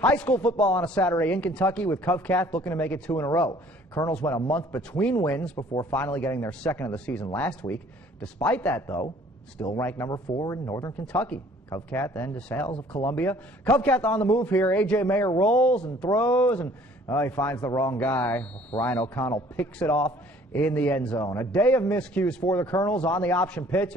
High school football on a Saturday in Kentucky with Covcath looking to make it two in a row. Colonels went a month between wins before finally getting their second of the season last week. Despite that, though, still ranked number four in Northern Kentucky. Covcath and Sales of Columbus. Covcath on the move here. A.J. Mayer rolls and throws, and oh, he finds the wrong guy. Ryan O'Connell picks it off in the end zone. A day of miscues for the Colonels on the option pitch.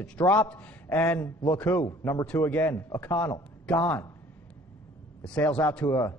It's dropped, and look who, number two again, O'Connell, gone. It sails out to a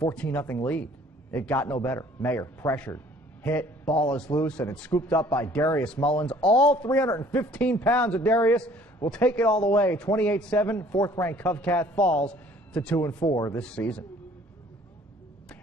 14 0 lead. It got no better. Mayer pressured, hit, ball is loose, and it's scooped up by Darius Mullins. All 315 pounds of Darius will take it all the way. 28 7, fourth ranked Covcath falls to 2 and 4 this season.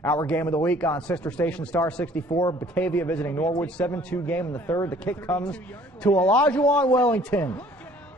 Our game of the week on Sister Station Star 64, Batavia visiting Norwood, 7-2 game in the third. The kick comes to Olajuwon Wellington.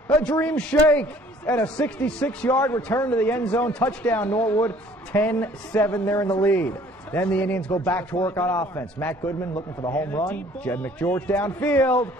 A dream shake and a 66-yard return to the end zone. Touchdown Norwood, 10-7 there in the lead. Then the Indians go back to work on offense. Matt Goodman looking for the home run. Jed McGeorge downfield.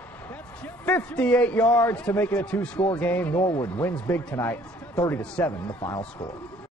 58 yards to make it a two-score game. Norwood wins big tonight, 30 to 7 the final score.